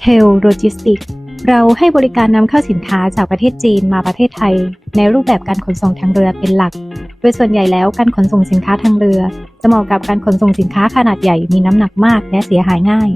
เทลโลจิสติกเราให้บริการนำเข้าสินค้าจากประเทศจีนมาประเทศไทย ในรูปแบบการขนส่งทางเรือเป็นหลัก โดยส่วนใหญ่แล้วการขนส่งสินค้าทางเรือ จะเหมาะกับการขนส่งสินค้าขนาดใหญ่มีน้ำหนักมากและเสียหายง่าย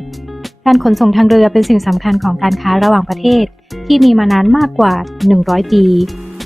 การขนส่งทางเรือเป็นสิ่งสำคัญของการค้าระหว่างประเทศ ที่มีมานานมากกว่า 100 ปี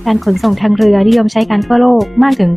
การขนส่งทางเรือนิยมใช้กันทั่วโลกมากถึง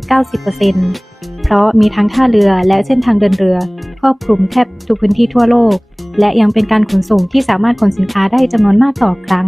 90%เพราะมีทั้งท่าเรือและเส้นทางเดินเรือ ครอบคลุมแทบทุกพื้นที่ทั่วโลก และยังเป็นการขนส่งที่สามารถขนสินค้าได้จำนวนมากต่อครั้ง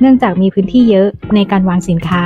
เนื่องจากมีพื้นที่เยอะในการวางสินค้า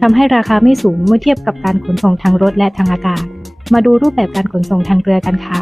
ทำให้ราคาไม่สูงเมื่อเทียบกับการขนส่งทางรถและทางอากาศ มาดูรูปแบบการขนส่งทางเรือกันค่ะ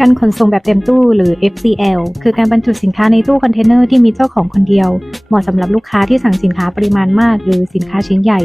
การขนส่งแบบเต็มตู้หรือ FCL คือการบรรจุสินค้าในตู้คอนเทนเนอร์ที่มีเจ้าของคนเดียว เหมาะสำหรับลูกค้าที่สั่งสินค้าปริมาณมาก หรือสินค้าชิ้นใหญ่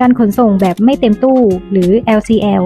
การขนส่งแบบไม่เต็มตู้หรือ LCL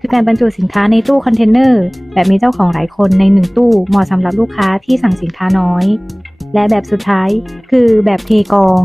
คือการบรรจุสินค้าในตู้คอนเทนเนอร์แบบมีเจ้าของหลายคนในหนึ่งตู้เหมาะสำหรับลูกค้าที่สั่งสินค้าน้อย และแบบสุดท้ายคือแบบเทกอง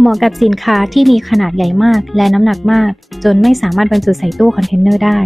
เหมาะกับสินค้าที่มีขนาดใหญ่มากและน้ำหนักมาก จนไม่สามารถบรรจุใส่ตู้คอนเทนเนอร์ได้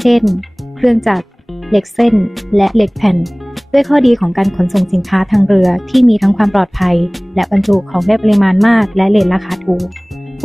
เช่น เครื่องจักรเหล็กเส้น และเหล็กแผ่น ด้วยข้อดีของการขนส่งสินค้าทางเรือที่มีทั้งความปลอดภัย และบรรจุของได้ปริมาณมากและเลทราคาถูก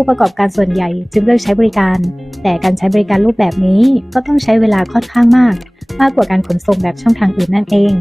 ผู้ประกอบการส่วนใหญ่จึงเลือกใช้บริการ แต่การใช้บริการรูปแบบนี้ก็ต้องใช้เวลาค่อนข้างมาก มากกว่าการขนส่งแบบช่องทางอื่นนั่นเอง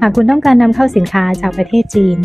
หากคุณต้องการนำเข้าสินค้าจากประเทศจีน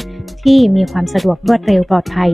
ที่มีความสะดวกรวดเร็วปลอดภัย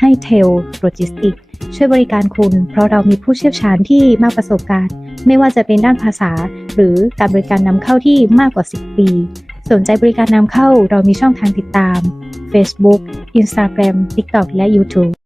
ให้เทลโลจิสติกช่วยบริการคุณ เพราะเรามีผู้เชี่ยวชาญที่มากประสบการณ์ ไม่ว่าจะเป็นด้านภาษา หรือการบริการนำเข้าที่มากกว่า 10 ปี สนใจบริการนำเข้าเรามีช่องทางติดตาม Facebook Instagram TikTok และ YouTube